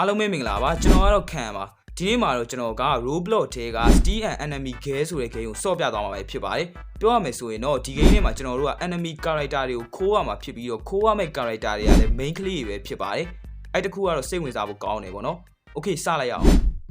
အားလုံးပဲမင်္ဂလာပါကျွန်တော်ကတော့ခံပါဒီနေ့မှာတော့ကျွန်တော်က Roblox ထဲက Steal and Enemy Game ဆိုတဲ့ game ကိုစော့ပြသွားမှာပဲဖြစ်ပါတယ်ပြောရမယ်ဆိုရင်တော့ဒီ game ထဲမှာကျွန်တော်တို့က enemy character တွေကိုခိုးရမှာဖြစ်ပြီးတော့ခိုးရမယ့် character တွေကလည်း main ကလေးတွေပဲဖြစ်ပါတယ်အဲ့တခုကတော့စိတ်ဝင်စားဖို့ကောင်းတယ်ပေါ့နော် Okay စလိုက်ရအောင်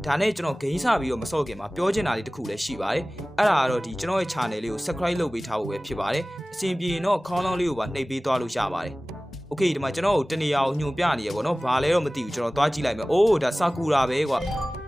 ဒါနဲ့ကျွန်တော် game စပြီးတော့မစော့ခင်မှာပြောချင်တာလေးတစ်ခုလည်းရှိပါတယ်အဲ့ဒါကတော့ဒီကျွန်တော်ရဲ့ channel လေးကို subscribe လုပ်ပေးထားဖို့ပဲဖြစ်ပါတယ်အဆင်ပြေရင်တော့ခေါင်းလောင်းလေးကိုပါနှိပ်ပေးသွားလို့ရပါတယ် โอเคဒီမှာကျွန်တော်တို့တနေရာကိုညွန်ပြနေရပေါ့နော်ဘာလဲတော့မသိဘူးကျွန်တော်သွားကြည့်လိုက်မယ်အိုးဒါဆာကူရာပဲကွာ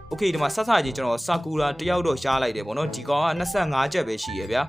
โอเคဒီမှာဆက်ဆကြီးကျွန်တော်ဆာကူရာတယောက်တော့ရှားလိုက်တယ်ပေါ့နော်ဒီကောင်က25ချက်ပဲရှိရဗျာ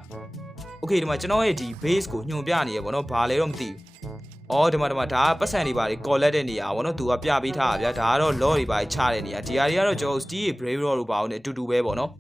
โอเคဒီမှာကျွန်တော်ရဲ့ဒီ base ကိုညွန်ပြနေရပေါ့နော်ဘာလဲတော့မသိဘူးအော်ဒီမှာဒီမှာဒါကပတ်စံတွေပါတွေ collect တဲ့နေရာပေါ့နော်သူကပြပေးထားတာဗျာဒါကတော့ law တွေပါချတဲ့နေရာဒီဟာတွေကတော့ကျွန်တော် steel တွေ brave law တို့ပါအောင်ねအတူတူပဲပေါ့နော်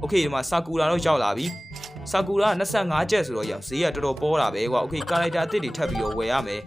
โอเคဒီမှာဆာကူရာတော့ရောက်လာပြီဆာကူရာ25ချက်ဆိုတော့ရောက်ဈေးကတော်တော်ပေါ်တာပဲကွာโอเค character အသစ်တွေထပ်ပြီးတော့ဝယ်ရမယ်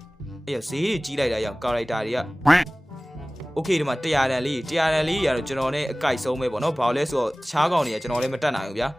အဲ့ရဈေးကြီးလိုက်တာရောက်ကာရိုက်တာတွေကโอเคဒီမှာ100တန်လေး100တန်လေးရတော့ကျွန်တော်နဲ့အကိုက်ဆုံးပဲပေါ့နော်ဘာလို့လဲဆိုတော့ချားကောင်တွေကကျွန်တော်လည်းမတက်နိုင်ဘူးဗျာ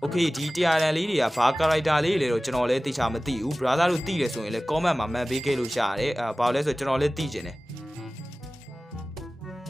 โอเคဒီ100တန်လေးတွေကဘာကာရိုက်တာလေးတွေတော့ကျွန်တော်လည်းသိချာမသိဘူး brother တို့သိတယ်ဆိုရင်လည်း comment မှာမှန်ပေးခဲ့လို့ရရတယ်အဲဘာလို့လဲဆိုတော့ကျွန်တော်လည်းသိကျင်တယ်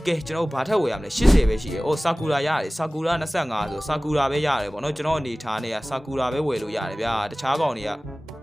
ကဲကျွန်တော်ဘာထက်ဝယ်ရမလဲ80ပဲရှိတယ်။အိုးဆာကူရာရတယ်။ဆာကူရာ25ဆိုဆာကူရာပဲရတယ်ပေါ့နော်။ကျွန်တော်အနေထားနဲ့ကဆာကူရာပဲဝယ်လို့ရတယ်ဗျာ။တခြားကောင်တွေက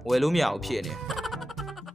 ဝယ်လို့မရဘူးဖြစ်နေ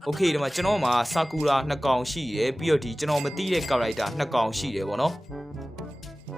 တယ်။ Okay ဒီမှာကျွန်တော်မှာဆာကူရာ2ကောင်ရှိတယ်ပြီးတော့ဒီကျွန်တော်မသိတဲ့ character 2ကောင်ရှိတယ်ပေါ့နော်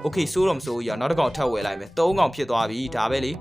Okay စိုးတော့မစိုးဘူးရနောက်တစ်ကောင်ထပ်ဝယ်လိုက်မယ်3ကောင်ဖြစ်သွားပြီဒါပဲလေ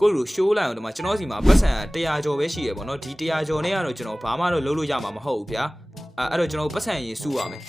ကိုလူရှိုးလိုက်အောင်ဒီမှာကျွန်တော်စီမှာပတ်စံ100ကျော်ပဲရှိရပေါ့နော်ဒီ100ကျော်နဲ့ကတော့ကျွန်တော်ဘာမှတော့လုပ်လို့ရမှာမဟုတ်ဘူးဗျာအဲအဲ့တော့ကျွန်တော်ပတ်စံရင်စုရမယ်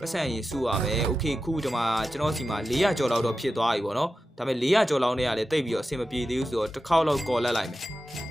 ပတ်စံရင်စုရမယ် Okay ခုဒီမှာကျွန်တော်စီမှာ400ကျော်လောက်တော့ဖြစ်သွားပြီပေါ့နော် ဒါပေမဲ့400ကျော်လောက်နဲ့ကလည်းတိတ်ပြီးတော့အဆင်မပြေသေးဘူးဆိုတော့တစ်ခေါက်လောက်ကော်လက်လိုက်မယ်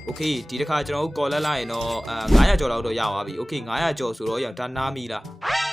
โอเคဒီတစ်ခါကျွန်တော်တို့ကော်လက်လိုက်ရင်တော့အဲ900ကျော်လောက်တော့ရသွားပြီโอเค900ကျော်ဆိုတော့ရဒါနာမီလား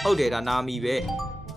ဟုတ်တယ်ဒါနာမီပဲ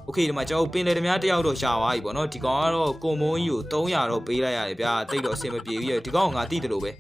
โอเคဒီမှာကျွန်တော်တို့ပင်လေတများတယောက်တော့ရှာသွားပြီပေါ့နော်ဒီကောင်ကတော့ကွန်မုန်းကြီးကို300တော့ပေးလိုက်ရတယ်ဗျာတိတ်တော့အဆင်မပြေဘူးရဒီကောင်ကငါတိတယ်လို့ပဲ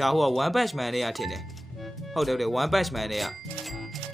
ဒါဟိုက1 batch man နဲ့ရထင်တယ်ဟုတ်တယ်ဟုတ်တယ်1 batch man နဲ့ရ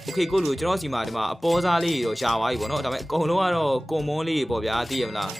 โอเคကိုလူကျွန်တော်စီမှာဒီမှာအပေါ်စားလေးတွေတော့ရှာသွားပြီပေါ့နော်ဒါပေမဲ့အကုန်လုံးကတော့ကွန်မုန်းလေးတွေပေါ့ဗျာသိရမလား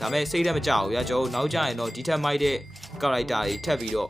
ဒါပေမဲ့စိတ်တက်မကြဘူးဗျာကျွန်တော်တို့နောက်ကျရင်တော့ဒီထက်မိုက်တဲ့ character တွေထပ်ပြီးတော့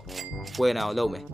ဝယ်နိုင်အောင်လုပ်မယ်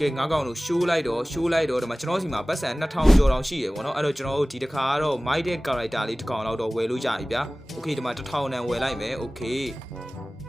ကဲငါးကောင်လို့ရှိုးလိုက်တော့ရှိုးလိုက်တော့ဒီမှာကျွန်တော်စီမှာပတ်စံ2000ကျော်တောင်ရှိရပေါ့နော်အဲ့တော့ကျွန်တော်တို့ဒီတစ်ခါကတော့ mic တဲ့ character လေးတစ်ကောင်လောက်တော့ဝယ်လို့ရပြီဗျာ okay ဒီမှာ1000နန်ဝယ်လိုက်မယ် okay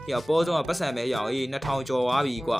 ဟိုပေါ်ဆုံးကပတ်စံပဲရအောင်အေး2000ကျော်သွားပြီကွာ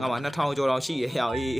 ငါမှာ2000ကျော်တောင်ရှိရရအောင်အေး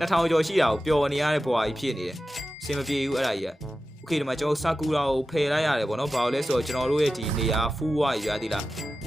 2000ကျော်ရှိတာကိုပျော်နေရတဲ့ဘွားကြီးဖြစ်နေတယ်အဆင်မပြေဘူးအဲ့ဒါကြီးက okay ဒီမှာကျွန်တော်စကူရာကိုဖယ်လိုက်ရတယ်ဗောနော်ဘာလို့လဲဆိုတော့ကျွန်တော်တို့ရဲ့ဒီနေရာဖူးဝရွာသေးလား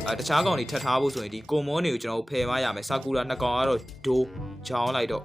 အဲတခြားကောင်တွေထပ်ထားဖို့ဆိုရင်ဒီကွန်မွန်တွေကိုကျွန်တော်ဖယ်မရမယ်စကူရာနှစ်ကောင်ကတော့ဒိုးချောင်းလိုက်တော့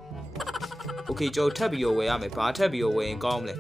okay ကျွန်တော်ထပ်ပြီးတော့ဝယ်ရမယ်ဘာထပ်ပြီးတော့ဝယ်ရင်ကောင်းမလဲ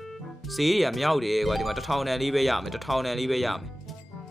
ဈေးတွေကမြောက်တယ်ကွာဒီမှာတစ်ထောင်တန်လေးပဲရမယ်တစ်ထောင်တန်လေးပဲရမယ်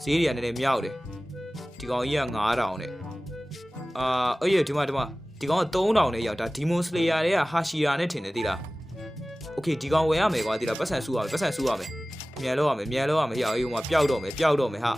ဈေးတွေကနည်းနည်းမြောက်တယ်ဒီကောင်ကြီးက9000နဲ့အာအေးဒီမှာဒီမှာဒီကောင်က3000နဲ့ရောက်ဒါ Demon Slayer တွေက Hashira နဲ့ထင်တယ်သိလား โอเคဒီကောင်ဝယ်ရမယ်ကွာဒီလားပတ်စံစုရမယ်ပတ်စံစုရမယ်မြန်လို့ရမယ်မြန်လို့ရမယ်ဟေ့အေးဟိုမှာပျောက်တော့မယ်ပျောက်တော့မယ်ဟာ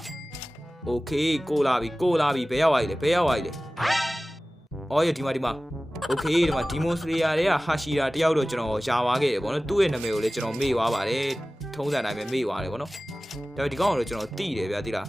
โอเคကိုလာပြီကိုလာပြီဘယ်ရောက်သွားပြီလဲဘယ်ရောက်သွားပြီလဲအော်ရဒီမှာဒီမှာโอเคဒီမှာဒီမွန်စတရီယာတွေကဟာရှီရာတယောက်တော့ကျွန်တော်ရှားသွားခဲ့တယ်ဗောနော်သူ့ရဲ့နာမည်ကိုလည်းကျွန်တော်မေ့သွားပါတယ်ထုံးစံတိုင်းပဲမေ့သွားတယ်ဗောနော်ဒါပေမဲ့ဒီကောင်ကတော့ကျွန်တော်တိတယ်ဗျာတိလား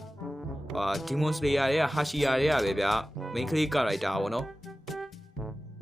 အာဒီမွန်စတရီယာတွေကဟာရှီရာတွေကပဲဗျာ main clay character ဗောနော်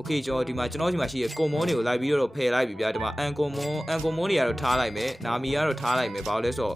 โอเคကျွန်တော်ဒီမှာကျွန်တော်ဒီမှာရှိရကွန်မွန်တွေကိုလိုက်ပြီးတော့ဖယ်လိုက်ပြီဗျာဒီမှာအန်ကွန်မွန်အန်ကွန်မွန်တွေကတော့ထားလိုက်မယ်နာမီကတော့ထားလိုက်မယ်ဘာလို့လဲဆိုတော့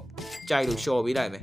ကြိုက်လို့ရှော့ပေးလိုက်မယ်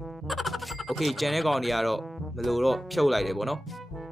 โอเคကျန်တဲ့ကောင်တွေကတော့မလို့တော့ဖြုတ်လိုက်တယ်ပေါ့နော်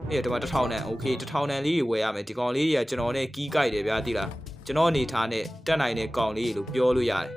အဲ့ဒီမှာ1000တန်โอเค1000တန်လေးတွေဝယ်ရမယ်ဒီကောင်လေးတွေကကျွန်တော်နဲ့ကီးကြိုက်တယ်ဗျာသိလားကျွန်တော်အနေထားနဲ့တက်နိုင်တဲ့ကောင်လေးလို့ပြောလို့ရတယ်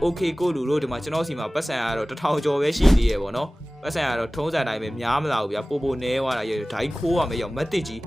โอเคကိုလူတို့ဒီမှာကျွန်တော်စီမှာပတ်စံကတော့1000ကျော်ပဲရှိသေးရပေါ့နော်ပတ်စံကတော့ထုံးစံတိုင်းပဲများမလာဘူးဗျာပို့ပို့နဲသွားတာရဒိုင်းခိုးရမယ်ရောမက်တစ်ကြီး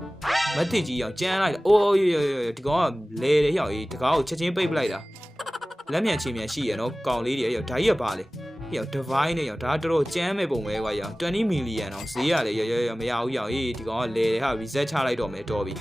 မက်တစ်ကြီးအောင်ကျန်းလိုက်တာအိုးရရရဒီကောင်ကလဲတယ်ဟျောက်ကြီးဒီကောင်ကိုချက်ချင်းပိတ်ပလိုက်တာလက်မြန်ချင်းမြန်ရှိရနော်ကောင်လေးတွေဟျောက်ဓာကြီးရပါလေဟျောက် divine နဲ့ဟျောက်ဒါတော်တော်ကျန်းမဲ့ပုံပဲကွာဟျောက်20 million အောင်ဈေးရတယ်ရရရမရဘူးဟျောက်ကြီးဒီကောင်ကလဲတယ်ဟာ reset ချလိုက်တော့မယ်တော်ပြီ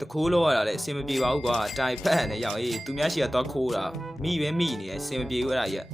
တခိုးလောက်ရတာလည်းအဆင်မပြေပါဘူးကွာတိုင်ဖက်နဲ့ဟျောက်ကြီးသူများရှိရတော့ခိုးတာမိပဲမိနေတယ်အဆင်မပြေဘူးအဲ့ဒါကြီး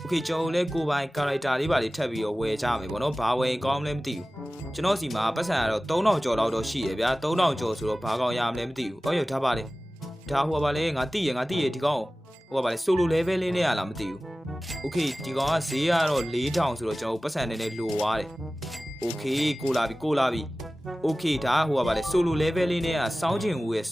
โอเคကျွန်တော်လည်းကိုယ်ပိုင် character လေးပါလေးထပ်ပြီးတော့ဝယ်ကြမယ်ပေါ့နော်ဘာဝယ်ရင်ကောင်းမလဲမသိဘူး ကျွန်တော်စီမှာပတ်စံကတော့3000ကျော်လောက်တော့ရှိရဗျာ3000ကျော်ဆိုတော့ဘာကောင်ရမလဲမသိဘူး။အော်ရဒါပါလေ။ဒါဟိုပါလေငါတိရငါတိရဒီကောင်ဟိုပါလေ solo level လေးနဲ့ရလားမသိဘူး။ Okay ဒီကောင်ကဈေးကတော့4000ဆိုတော့ကျွန်တော်ပတ်စံနေနဲ့လိုသွားတယ်။ Okay ကိုလာပြီကိုလာပြီ။ Okay ဒါဟိုပါလေ solo level လေးနဲ့ကစောင်းချင်ဦးရဲ့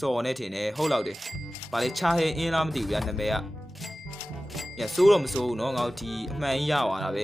စော်နဲ့ထင်တယ်ဟုတ်လောက်တယ်။ဗာလေချာဟဲအင်းလားမသိဘူးဗျာနာမည်က ညစိုးတော့မစိုးဘူးเนาะငါတို့ဒီအမှန်ကြီးရသွားတာပဲ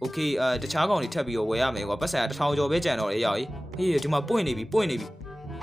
โอเคအဲတခြားကောင်တွေထပ်ပြီးတော့ဝယ်ရမယ်ကွာပတ်စံတစ်ထောင်ကျော်ပဲကြံတော့လေရောက်ဟေးဒီမှာပွင့်နေပြီပွင့်နေပြီ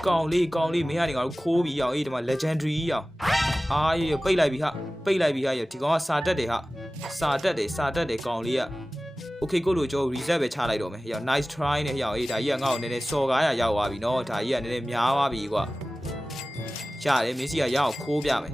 ကောင်လေးကောင်လေးမင်းကနေငါတို့ခိုးပြီးရောက်ဟေးဒီမှာ legendary ကြီးရောက်အာရေပိတ်လိုက်ပြီဟာပိတ်လိုက်ပြီဟာရေဒီကောင်ကစာတက်တယ်ဟာစာတက်တယ်စာတက်တယ်ကောင်လေးက โอเคကိုလိုကျော် reset ပဲချလိုက်တော့မယ်ဟေ့ nice try နဲ့ဟေ့အေးဒါကြီးကငါ့ကိုနည်းနည်းစော်ကားရရောက်သွားပြီเนาะဒါကြီးကနည်းနည်းများသွားပြီကွာရတယ်မင်းစီကရအောင်ခိုးပြမယ်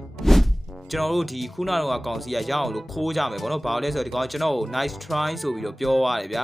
ကျွန်တော်တို့ဒီခုနကတော့ကောင်စီကရအောင်လို့ခိုးကြမယ်ဗောနော်ဘာလို့လဲဆိုတော့ဒီကောင်ကျွန်တော်ကို nice try ဆိုပြီးတော့ပြောသွားတယ်ဗျာ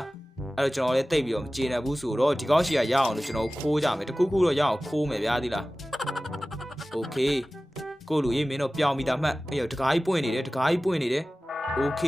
အဲ့တော့ကျွန်တော်လည်းတိတ်ပြီးတော့မကျေနပ်ဘူးဆိုတော့ဒီကောင်စီကရအောင်လို့ကျွန်တော်ခိုးကြမယ်တခုခုတော့ရအောင်ခိုးမယ်ဗျာဒီလားโอเคကိုလူရေးမင်းတော့ပြောင်းပြီးသားမှတ်အေးတကားကြီးပွင့်နေတယ်တကားကြီးပွင့်နေတယ်โอเค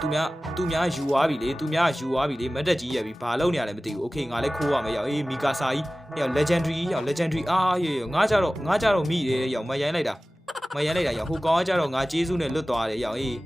သူများသူများယူသွားပြီလေသူများယူသွားပြီလေမက်တက်ကြီးရပြီဘာလုပ်နေရလဲမသိဘူးโอเคငါလည်းခိုးရမယ်ရောက်အေးမီကာစာကြီးရောက် legendary ရောက် legendary အာရေငါကြတော့ငါကြတော့မိတယ်ရောက်မရိုင်းလိုက်တာ မရိုင်းလိုက်တာရောက်ဟိုကောင်ကကြတော့ငါကျေးဇူးနဲ့လွတ်သွားတယ်ရောက်အေး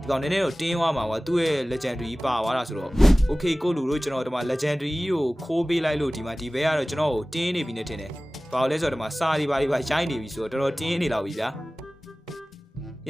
ဒီကောင်နည်းနည်းတော့တင်းသွားမှာကွာသူ့ရဲ့ legendary ပါသွားတာဆိုတော့ okay ကိုလူတို့ကျွန်တော်ဒီမှာ legendary ကိုခိုးပေးလိုက်လို့ဒီမှာဒီဘဲကတော့ကျွန်တော်ကိုတင်းနေပြီနဲ့ထင်တယ်ဘာလို့လဲဆိုတော့ဒီမှာစာတွေပါတွေပါရိုင်းနေပြီဆိုတော့တော်တော်တင်းနေတော့ပြီဗျာ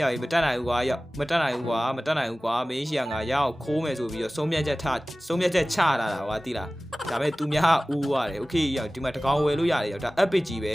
ရပြီမတက်နိုင်ဘူးကွာရောက်မတက်နိုင်ဘူးကွာမတက်နိုင်ဘူးကွာမင်းရှိကငါရအောင်ခိုးမယ်ဆိုပြီးတော့ဆုံးဖြတ်ချက်ထဆုံးဖြတ်ချက်ချလာတာကွာတိလားဒါပေမဲ့သူများကဦးရတယ် okay ရောက်ဒီမှာတကောင်ဝယ်လို့ရတယ်ရောက်ဒါ epic ကြီးပဲ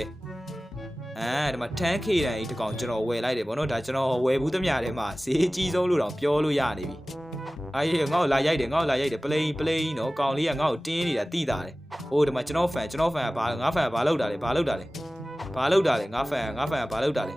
အဲဒီမှာ 10k တန်ကြီးတကောင်ကျွန်တော်ဝယ်လိုက်တယ်ဗောနော်ဒါကျွန်တော်ဝယ်ဘူးသမျှထဲမှာဈေးအကြီးဆုံးလို့တော့ပြောလို့ရနေပြီအေးငါ့ကိုလာရိုက်တယ်ငါ့ကိုလာရိုက်တယ် play play နော်ကောင်လေးကငါ့ကိုတင်းနေတာတိတာတယ်ဟိုဒီမှာကျွန်တော် fan ကျွန်တော် fan ကဘာငါ fan ကဘာလောက်တာလဲဘာလောက်တာလဲဘာလောက်တာလဲငါ fan ငါ fan ကဘာလောက်တာလဲ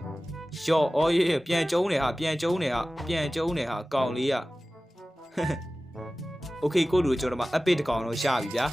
ယော့အော်ရေးပြန်ကျုံးနေဟာပြန်ကျုံးနေဟာပြန်ကျုံးနေဟာကောင်လေးက Okay ကိုလူကျွန်တော်မှာ epic တကောင်တော့ရပြီဗျာ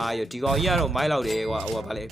အာရဒီကောင်ကြီးကတော့မိုက်လောက်တယ်ဟိုဟိုဗာလဲ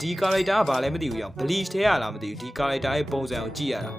ဒီ character ကဗာလဲမသိဘူးရော bleach ထဲရလားမသိဘူးဒီ character ရဲ့ပုံစံကိုကြည့်ရတာ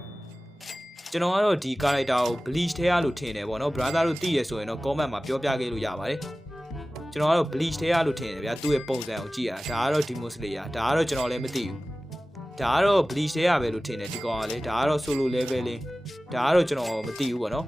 ကျွန်တော်ကတော့ဒီ character ကို bleach ထဲရလို့ထင်တယ်ဗောနော် brother တို့သိရဆိုရင်တော့ comment မှာပြောပြခဲ့လို့ရပါတယ်ကျွန်တော်ကတော့ bleach ထဲရလို့ထင်တယ်ဗျာသူ့ရဲ့ပုံစံကိုကြည့်ရတာဒါကတော့ demon slayer ဒါကတော့ကျွန်တော်လည်းမသိဘူးဒါကတော့ bleach ထဲရပဲလို့ထင်တယ်ဒီကောင်ကလည်းဒါကတော့ solo level လေးဒါကတော့ကျွန်တော်မသိဘူးဗောနော်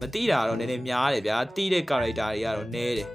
မတိတာတော့နည်းနည်းများတယ်ဗျာတိတဲ့ character တွေကတော့နည်းတယ်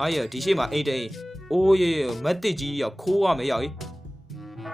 အားရဒီရှေ့မှာအိတ်တိန်အိုးရေမက်တစ်ကြီးရောက်ခိုးရမယ်ရောက်ကြီး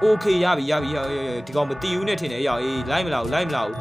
โอเคရပြီရပြီရောက်ဒီကောင်မတိဘူးနဲ့ထင်တယ်ရောက်ကြီးလိုက်မလာဘူးလိုက်မလာဘူး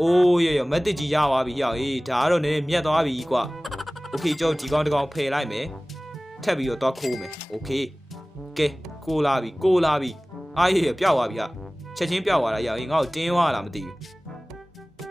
အိုးရေမက်တစ်ကြီးရသွားပြီရောက်ကြီးဒါကတော့နည်းနည်းမြတ်သွားပြီကွာโอเคကျွန်တော်ဒီကောင်ဒီကောင်ဖယ်လိုက်မယ်ထပ်ပြီးတော့သွားခိုးမယ်โอเคကဲကိုလာပြီကိုလာပြီအားရပျောက်သွားပြီဟာချက်ချင်းပျောက်သွားတာရောက်ကြီးငါ့ကိုတင်းသွားလားမသိဘူး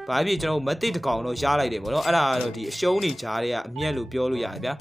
ဘာဖြစ်ကျွန်တော်မသိတကောင်တော့ရားလိုက်တယ်ဗောနော်အဲ့ဒါကတော့ဒီအရှုံးနေကြားတွေကအမြတ်လို့ပြောလို့ရတယ်ဗျာ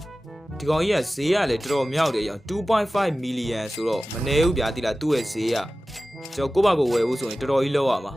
ဒီကောင်ကြီးကဈေးကလည်းတော်တော်မြောက်တယ်ရော2.5 million ဆိုတော့မနေဘူးဗျာတိလားသူ့ရဲ့ဈေးကကျွန်တော်ကိုယ့်ဘာကိုဝယ်ဖို့ဆိုရင်တော်တော်ကြီးလောက်ရမှာ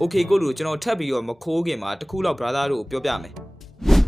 Okay ကိုလူကျွန်တော်ထပ်ပြီးတော့မခိုးခင်မှာတစ်ခုလောက် brother တို့ကိုပြောပြမယ်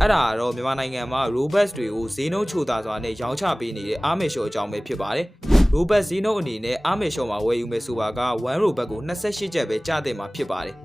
အဲ့ဒါကတော့မြန်မာနိုင်ငံမှာ Robux တွေကိုဈေးနှုန်းချိုသာစွာနဲ့ရောင်းချပေးနေတဲ့အားမေရှော့အကြောင်းပဲဖြစ်ပါတယ် Robux ဈေးနှုန်းအနေနဲ့အားမေရှော့မှာဝယ်ယူမယ်ဆိုပါက1 Robux ကို28ကျပ်ပဲကျတဲ့မှာဖြစ်ပါတယ်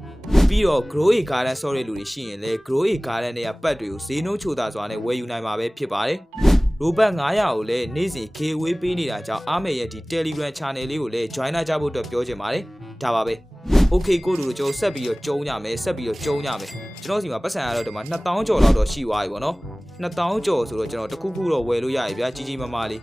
ပြီးတော့ grow a garden ဆော့တဲ့လူတွေရှိရင်လည်း grow a garden တွေကပတ်တွေကိုဈေးနှုန်းချိုသာစွာနဲ့ဝယ်ယူနိုင်မှာပဲဖြစ်ပါတယ်။ရိုဘတ်900ကိုလည်းနေ့စဉ် giveaway ပေးနေတာကြောင့်အားမယ်ရဲ့ဒီ Telegram channel လေးကိုလည်း join လာကြဖို့အတွက်ပြောချင်ပါတယ်။ဒါပါပဲ။ Okay ကိုလူတို့ကျွန်တော်ဆက်ပြီးတော့ကျုံးကြမယ်ဆက်ပြီးတော့ကျုံးကြမယ်။ကျွန်တော်စီမှာပတ်စံရတော့ဒီမှာ2000ကျော်လောက်တော့ရှိသွားပြီပေါ့နော်။2000ကျော်ဆိုတော့ကျွန်တော်တခုခုတော့ဝယ်လို့ရပြီဗျာကြီးကြီးမားမားလေး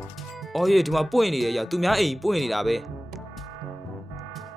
။အော်ရေဒီမှာပွင့်နေတယ်ရောက်သူများအိမ်ပွင့်နေတာပဲ။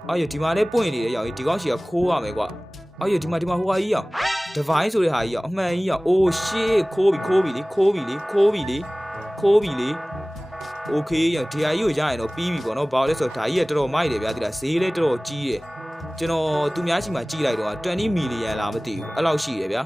အော်ရဒီမှာလည်းပွင့်နေတယ်ရောက်ဒီကောင်းရှီကခိုးရမယ်ကွာအော်ရဒီမှာဒီမှာဟိုဟာကြီးရောက် device ဆိုတဲ့ဟာကြီးရောက်အမှန်ကြီးရောက် oh shit ခိုးပြီခိုးပြီလေခိုးပြီလေခိုးပြီလေခိုးပြီလေ okay ရောက်ဒီဟာကြီးကိုရရင်တော့ပြီးပြီပေါ့နော်ဘာလို့လဲဆိုတော့ဒါကြီးကတော်တော်မိုက်တယ်ဗျာဒီလားဈေးလည်းတော်တော်ကြီးတယ်ကျွန်တော်သူများရှိမှကြည့်လိုက်တော့20 million လားမသိဘူးအဲ့လောက်ရှိတယ်ဗျာ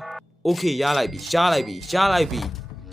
okay ရလိုက်ပြီရလိုက်ပြီရလိုက်ပြီ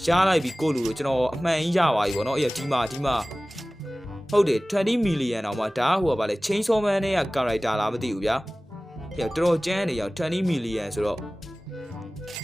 ရလိုက်ပြီကိုလူတို့ကျွန်တော်အမှန်ကြီးရပါပြီပေါ့နော်အဲ့ဒီမှာဒီမှာ ဟုတ်တယ်20 million တောင်မှဒါကဟိုကဗာလဲ Chainsaw Man နဲ့က character လားမသိဘူးဗျာဟဲ့တော်တော်ကျန်းနေရောက်20 million ဆိုတော့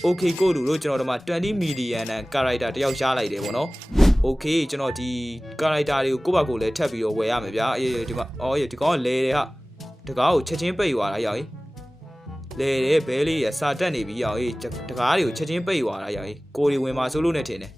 okay ကိုလူတို့ကျွန်တော်တို့မှာ20 million နဲ့ character တယောက်ရှားလိုက်တယ်ပေါ့နော် okay ကျွန်တော်ဒီ character တွေကိုကိုယ့်ဘက်ကိုလည်းထပ်ပြီးတော့ဝယ်ရမယ်ဗျာအေးဒီမှာအော်ဒီကောင်ကလဲတယ်ဟာတကားကိုချက်ချင်းပိတ်သွားတာရောက်ရေးလဲတယ်ဘဲလေးရစာတက်နေပြီရောက်ရေးတကားတွေကိုချက်ချင်းပိတ်သွားတာရောက်ရေးကိုရီဝင်มาဆိုလို့နဲ့ထင်တယ်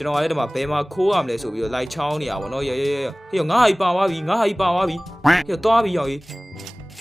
ကျွန်တော်ကလည်းဒီမှာဘယ်မှာခိုးရမလဲဆိုပြီးတော့လိုက်ချောင်းနေရပါတော့ရရရဟေ့ငါဟာကြီးပါသွားပြီငါဟာကြီးပါသွားပြီဟေ့သွားပြီရောက်ကြီး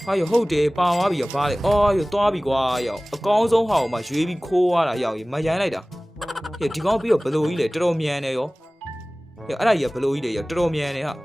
ဟာရဟုတ်တယ်ပါသွားပြီရပါလေအော်ရသွားပြီကွာရောက်အကောင်းဆုံးဟာကိုမှရွေးပြီးခိုးရတာရောက်ကြီးမရိုင်းလိုက်တာဟေ့ဒီကောင်ပြီးတော့ဘလိုကြီးလဲတော်တော်မြန်နေရောဟေ့အဲ့ဒါကြီးကဘလိုကြီးလဲရောတော်တော်မြန်နေဟာဟ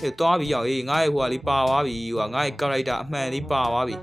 ဟဲ့သွားပြီအောင်ဟေးငါ့ရဲ့ဟိုကလေးပါသွားပြီဟိုကငါ့ရဲ့ character အမှန်လေးပါသွားပြီ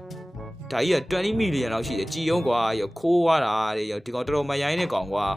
ဒါကြီးက20 million လောက်ရှိတယ်ကြည်အောင်ကွာရောခိုးသွားတာတဲ့ရောဒီကောင်တော်တော်မရိုင်းတဲ့ကောင်ကွာ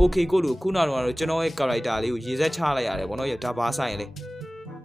okay ကိုလူခုနကတော့ကျွန်တော်ရဲ့ character လေးကိုရေစက်ချလိုက်ရတယ်ဗောနော်ရဒါဘာဆိုင်လေ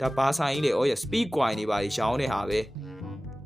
ဒါဘာဆိုင်လေဩရ speed coin တွေပါရှောင်းတဲ့ဟာပဲ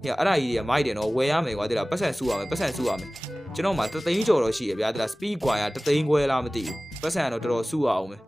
ညအဲ့ဒါကြီးတွေကမိုက်တယ်နော်ဝယ်ရမယ်ကွာတိလားပတ်စံစုရမယ်ပတ်စံစုရမယ်ကျွန်တော်မှတသိန်းကျော်တော့ရှိရဗျာတိလား speed coin ကတသိန်းခွဲလားမသိဘူးပတ်စံတော့တော်တော်စုရအောင်မယ်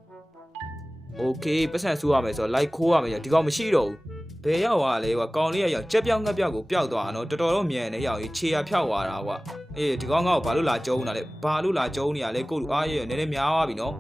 okay ပတ်စံစုရမယ်ဆိုတော့ like ခိုးရမယ်ညဒီကောင်မရှိတော့ဘူး ဘယ်ရောက်သွားလဲကွာကောင်လေးကရောက်ကြက်ပြောင်းငက်ပြောက်ကိုပျောက်သွားတာနော်တော်တော်တော့မြန်နေရောက်ကြီးခြေရဖြောက်သွားတာကွာအေးဒီကောင်ကဘာလို့လာကျုံးတာလဲဘာလို့လာကျုံးနေရလဲကိုလူအားရနည်းနည်းများသွားပြီနော်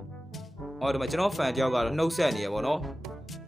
အော်ဒီမှာကျွန်တော် fan တယောက်ကတော့နှုတ်ဆက်နေရပေါ့နော်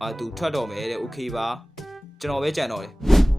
အာသူထွက်တော့မယ်တဲ့ okay ပါကျွန်တော်ပဲကြံတော့တယ်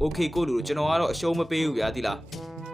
okay ကိုလူတို့ကျွန်တော်ကတော့အရှုံးမပေးဘူးဗျာတိလား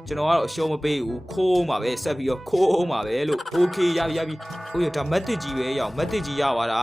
ကျွန်တော်ကတော့အရှုံးမပေးဘူးခိုးမှာပဲဆက်ပြီးတော့ခိုးမှာပဲလို့ okay ရပြီရပြီဟိုရဒါမက်တစ်ကြီးပဲရအောင်မက်တစ်ကြီးရသွားတာ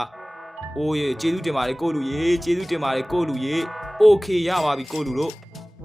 အိုးရေကျေးဇူးတင်ပါတယ်ကိုလူရေကျေးဇူးတင်ပါတယ်ကိုလူရေ okay ရပါပြီကိုလူတို့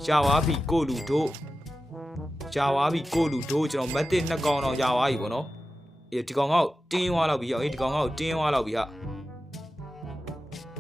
ရပါပြီကိုလူတို့ရပါပြီကိုလူတို့ကျွန်တော်မက်တစ်နှစ်ကောင်တော့ရပါပြီပေါ့နော် အေးဒီကောင်ကောက်တင်းသွားတော့ပြီရောအေးဒီကောင်ကောက်တင်းသွားတော့ပြီဟာ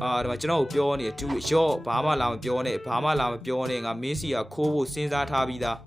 အာဒီမှာကျွန်တော်ကိုပြောနေတူရော့ဘာမှလာမပြောနဲ့ဘာမှလာမပြောနဲ့ငါမင်းစီကခိုးဖို့စဉ်းစားထားပြီးသား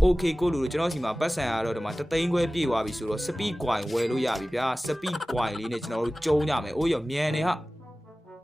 โอเคကိုလူတို့ကျွန်တော်စီမှာပတ်စံရတော့ဒီမှာတသိန်းခွဲပြည့်သွားပြီဆိုတော့ speed coin ဝယ်လို့ရပြီဗျာ speed coin လေးနဲ့ကျွန်တော်တို့ကျုံးကြမယ်အိုးရောမြန်နေဟာ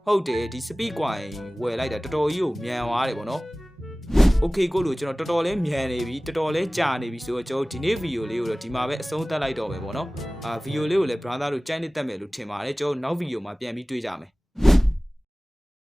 ဟုတ်တယ်ဒီ speed ကွာရင်ဝယ်လိုက်တာတော်တော်ကြီးကိုမြန်သွားတယ်ဗောနော် okay ကိုလို့ကျွန်တော်တော်တော်လေးမြန်နေပြီတော်တော်လေးကြာနေပြီဆိုတော့ကျွန်တော်ဒီနေ့ဗီဒီယိုလေးကိုတော့ဒီမှာပဲအဆုံးသတ်လိုက်တော့မယ်ပေါ့နော်အာဗီဒီယိုလေးကိုလည်း brother တို့ကြိုက်နေတတ်မယ်လို့ထင်ပါတယ်ကျွန်တော်နောက်ဗီဒီယိုမှာပြန်ပြီးတွေ့ကြမယ်